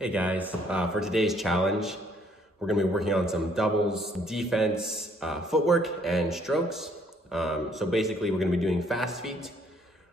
Hey guys, uh, for today's challenge, we're gonna be working on some doubles, defense, uh, footwork, and strokes. Um, so basically we're gonna be doing fast feet,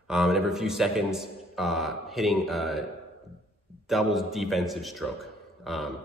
um, and every few seconds, uh, hitting a doubles defensive stroke. Um,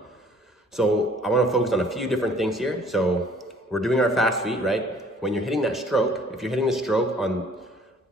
so I wanna focus on a few different things here. So we're doing our fast feet, right? When you're hitting that stroke, if you're hitting the stroke on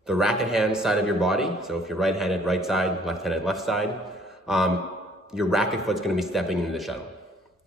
the racket hand side of your body, so if you're right-handed, right side, left-handed, left side, um, your racket foot's gonna be stepping into the shuttle.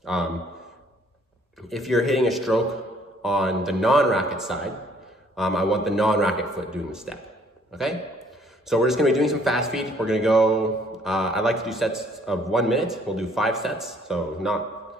Um, if you're hitting a stroke on the non-racket side, um, I want the non-racket foot doing the step, okay? So we're just gonna be doing some fast feet. We're gonna go, uh, I like to do sets of one minute. We'll do five sets, so not,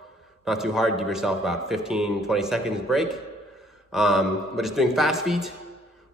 not too hard. Give yourself about 15, 20 seconds break. Um, but just doing fast feet.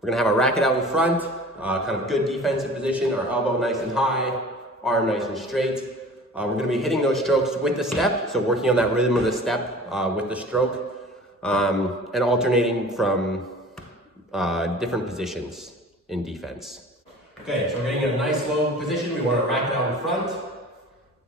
We're gonna have our racket out in front, uh, kind of good defensive position, our elbow nice and high, arm nice and straight. Uh, we're gonna be hitting those strokes with the step, so working on that rhythm of the step uh, with the stroke, um, and alternating from uh, different positions in defense. Okay, so we're getting in a nice low position. We want to racket out in front,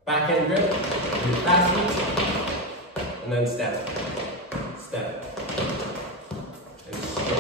backhand grip, fast feet, and then step, step, and stroke.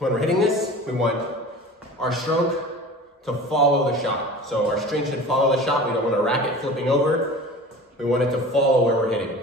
When we're hitting this, we want our stroke to follow the shot. So our string should follow the shot. We don't want a racket flipping over. We want it to follow where we're hitting.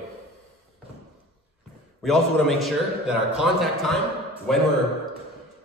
We also want to make sure that our contact time when we're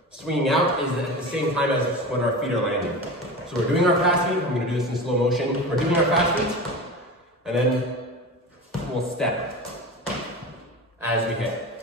swinging out is at the same time as when our feet are landing. So we're doing our fast feet. I'm going to do this in slow motion. We're doing our fast feet, and then we'll step as we hit.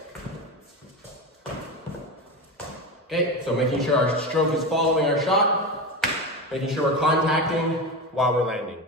Okay, so making sure our stroke is following our shot, making sure we're contacting while we're landing.